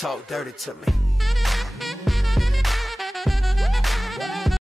talk dirty to me.